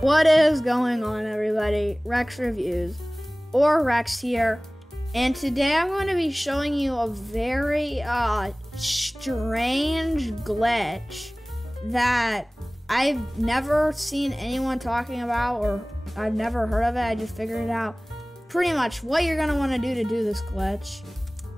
What is going on, everybody? Rex Reviews, or Rex here, and today I'm going to be showing you a very uh, strange glitch that I've never seen anyone talking about, or I've never heard of it. I just figured it out. Pretty much what you're going to want to do to do this glitch,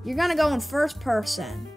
you're going to go in first person.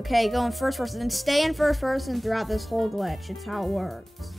Okay, go in first person, then stay in first person throughout this whole glitch. It's how it works.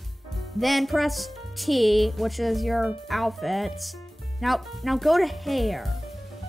Then press T, which is your outfits. Now, now go to hair.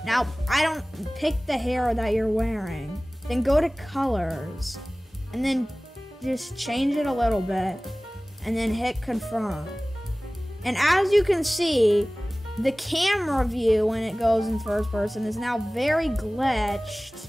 Now, I don't pick the hair that you're wearing. Then go to colors. And then just change it a little bit. And then hit confirm. And as you can see, the camera view when it goes in first person is now very glitched.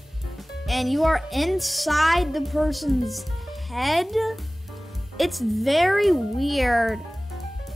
And you are inside the person's head. It's very weird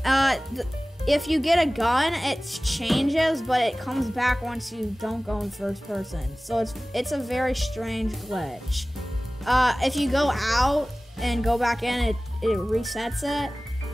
uh, if you get a gun, it changes, but it comes back once you don't go in first person. So it's it's a very strange glitch. Uh, if you go out and go back in, it it resets it.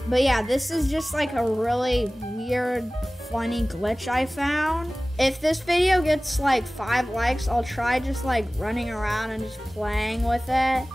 But yeah, this is just like a really weird, funny glitch I found. If this video gets like five likes, I'll try just like running around and just playing with it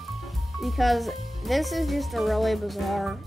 because this is just a really bizarre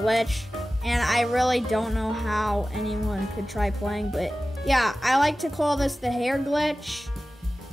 glitch, and I really don't know how anyone could try playing, but yeah, I like to call this the hair glitch.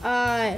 Uh,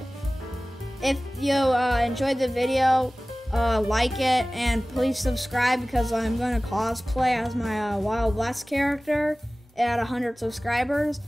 if you uh, enjoyed the video, uh, like it, and please subscribe because I'm going to cosplay as my uh, Wild West character at 100 subscribers.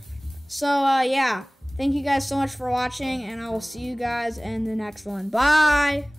So, uh, yeah, thank you guys so much for watching, and I will see you guys in the next one. Bye!